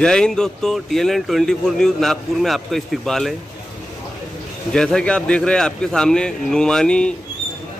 जय हिंद दोस्तों T N N twenty four news Nagpur में आपका इस्तकबाल है। जैसा कि आप देख रहे हैं, आपके सामने नुमानी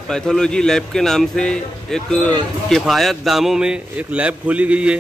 पैथोलॉजी लैब के नाम से एक किफ़ायत दामों में एक लैब खोली गई है।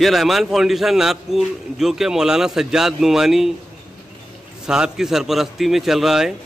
यह रहमान फाउंडेशन नागपुर, जो कि मौलाना सज्जाद नुमानी साहब की सरपरस्ती में चल रहा है।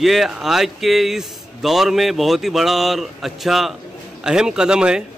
ये आज के इस दौर में बहुत ही बड़ा और अच्छा अहम कदम है।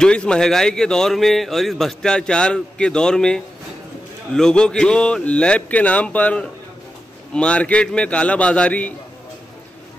जो इस महँगाई के दौर में और इस भ्रष्टाचार के दौर में लोगों की जो लैब के नाम पर मार्केट में काला बाजारी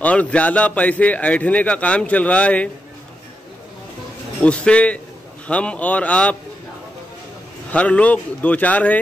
और ज़्यादा पैसे ऐठने का काम चल रहा है, उससे हम और आप हर लोग दो चार है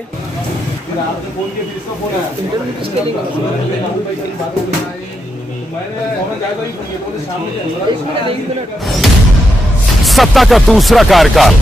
सत्ता का दूसरा कार्यकाल।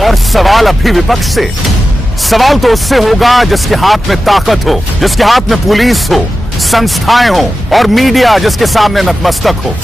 और सवाल अभी विपक्ष से। सवाल तो उससे होगा जिसके हाथ में ताकत हो, जिसके हाथ में पुलिस हो, संस्थाएँ हो और मीडिया जिसके सामने नतमस्तक हो।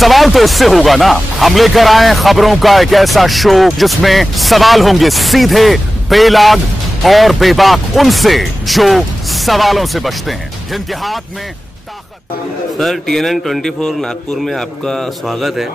सवाल तो उससे होगा ना। हम लेकर आए खबरों का एक ऐसा शो जिसमें सवाल होंगे सीधे, बेलाग और बेबाक उनसे जो सवालों से बचते हैं। जिनके हाथ में sir T N N twenty four Nagpur में आपका स्वागत है।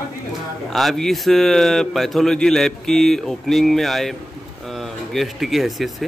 आप इस पैथोलॉजी लैब की ओपनिंग में आए गेस्ट की हैसियत से।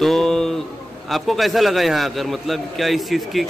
तो आपको कैसा लगा यहाँ आकर? मतलब क्या इस चीज़ की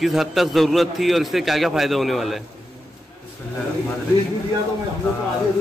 किस हद तक ज़रूरत थी और इससे क्या क्या फ़ायदा होने वाला है?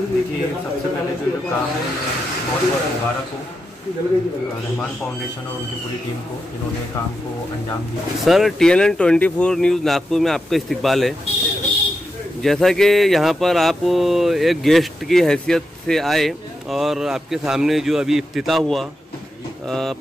देखिए, सबसे पहले जो जो काम है बहुत बहुत मुबारक हो। रहमान फाउंडेशन और उनकी पूरी टीम को इन्होंने काम को अंजाम दिया। Sir T N N twenty four news Nagpur में आपका इस्तकबाल है। जैसा कि यहाँ पर आप एक गेस्ट की हैसियत से आए और आपके सामने जो अभी इफ्तिता हुआ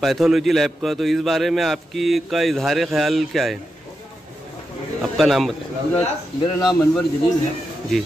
पैथोलॉजी लैब का तो इस बारे में आपकी का इजहार ख्याल क्या है? आपका नाम बताएँ। मेरा नाम अनवर जलील है। जी।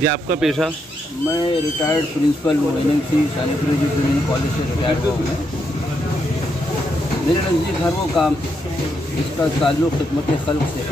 जी आपका पेशा? मैं रिटायर्ड प्रिंसिपल हूँ N M C sanitary engineering college से रिटायर्ड हूँ मैं। मेरे नज़दीक हर वो काम, जिसका ताल्लुक़ खिदमत खल्क से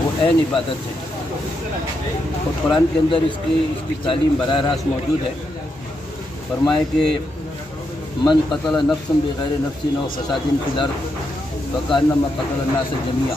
वो एन इबादत है। और कुरान के अंदर इसकी इसकी तालीम बर रास्त मौजूद है। फरमाए कि, मन कतल नफ्सम बगैर नफसिन और फसादिन फिलर फ़कान्नमा कतल नास जमिया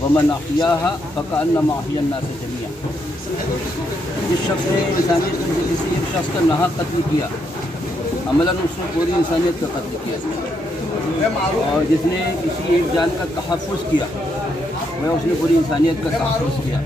वमन अहिया फ़कान्नमा अहियन नास जमिया। जिस शख्स ने इंसानियत से किसी एक शख्स का नहा कत्ल किया, अमलन उसने पूरी इंसानियत का कत्ल किया और जिसने किसी एक जान का तहफ़ किया, वह उसने पूरी इंसानियत का तहफ़ किया।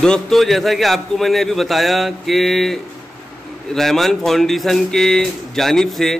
दोस्तों, जैसा कि आपको मैंने अभी बताया कि रहमान फाउंडेशन के जानिब से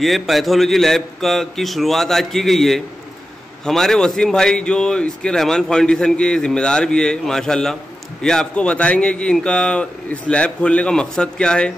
ये पैथोलॉजी लैब का की शुरुआत आज की गई है। हमारे वसीम भाई जो इसके रहमान फाउंडेशन के ज़िम्मेदार भी है, माशाल्लाह। ये आपको बताएँगे कि इनका इस लैब खोलने का मकसद क्या है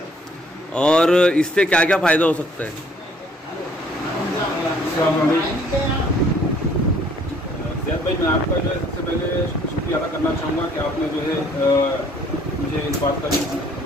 और इससे क्या क्या फ़ायदा हो सकता है। जैद भाई, मैं आपका जो है सबसे पहले शुक्रिया अदा करना चाहूँगा कि आपने जो है मुझे इस बात का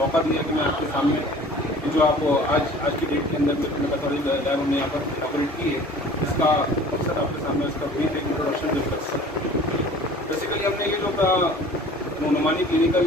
मौका दिया कि मैं आपके सामने जो आप आज आज की डेट के अंदर में पैथोलॉजी लैब हमने यहाँ पर ऑपरेट की है, इसका मकसद आपके सामने, इसका ब्रीफ इंट्रोडक्शन जो कर सकते बेसिकली हमने ये जो नुमानी क्लिनिकल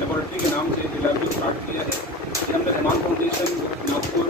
लेबोरेटरी के नाम से लैब जो स्टार्ट किया है। ये हमने रहमान फाउंडेशन नागपुर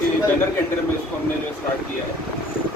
के बैनर के अंडर में इसको हमने जो स्टार्ट किया है।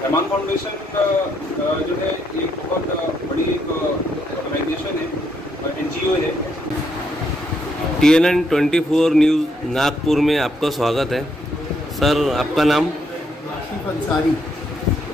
रहमान फाउंडेशन का जो है एक बहुत बड़ी एक ऑर्गेनाइजेशन है एन है। T N N twenty four news Nagpur में आपका स्वागत है। सर आपका नाम? अंसारी।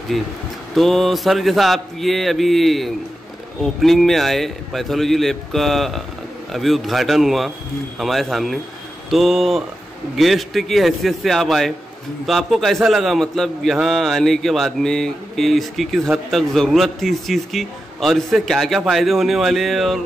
जी। तो सर जैसा आप ये अभी ओपनिंग में आए पैथोलॉजी लैब का अभी उद्घाटन हुआ हमारे सामने। तो गेस्ट की हैसियत से आप आए तो आपको कैसा लगा मतलब यहाँ आने के बाद में कि इसकी किस हद तक ज़रूरत थी इस चीज़ की और इससे क्या क्या फ़ायदे होने वाले हैं और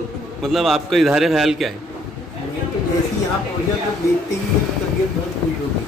मतलब आपका इजहार ख्याल क्या है? तो जैसे यहाँ पहुँचा तो देखते ही तबीयत बहुत खुश हो गई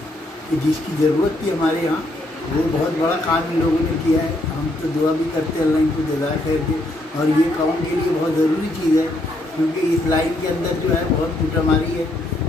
कि जिसकी ज़रूरत थी हमारे यहाँ वो बहुत बड़ा काम इन लोगों ने किया है। हम तो दुआ भी करते हैं अल्लाह इनको जदा खैर के और ये काम के लिए बहुत ज़रूरी चीज़ है, क्योंकि इस लाइन के अंदर जो है बहुत फूटामारी है।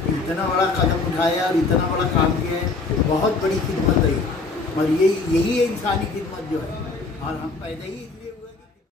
इतना बड़ा कदम उठाया और इतना बड़ा काम किया है। बहुत बड़ी खिदमत रही। और यही यही है इंसानी खिदमत जो है। और हम पैदा ही